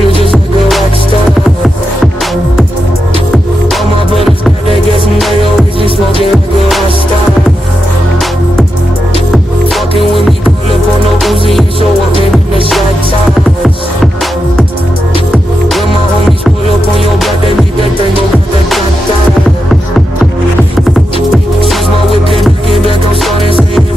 feel just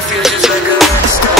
I feel just like a rock star.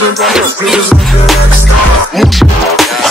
I feel just like a rock star.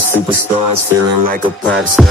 Superstars, feeling like a pop star.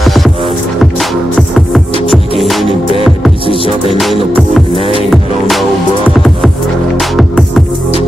Drinking Henny bad bitches, jumping in the pool, and I ain't got on no bra.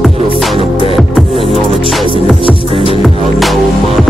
Hit her front or back, pulling on the tracks, and now she screaming out no more.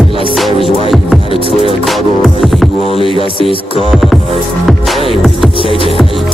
Feel like Savage, why you got a 12 car garage, you only got six cars? I ain't with the changing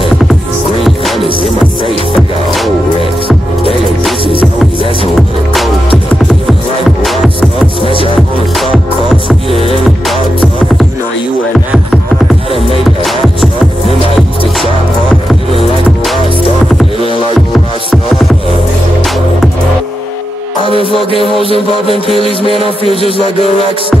fucking hoes and popping pillies, man, I feel just like a rock star.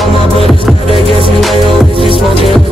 All my brothers that gas and they always be smoking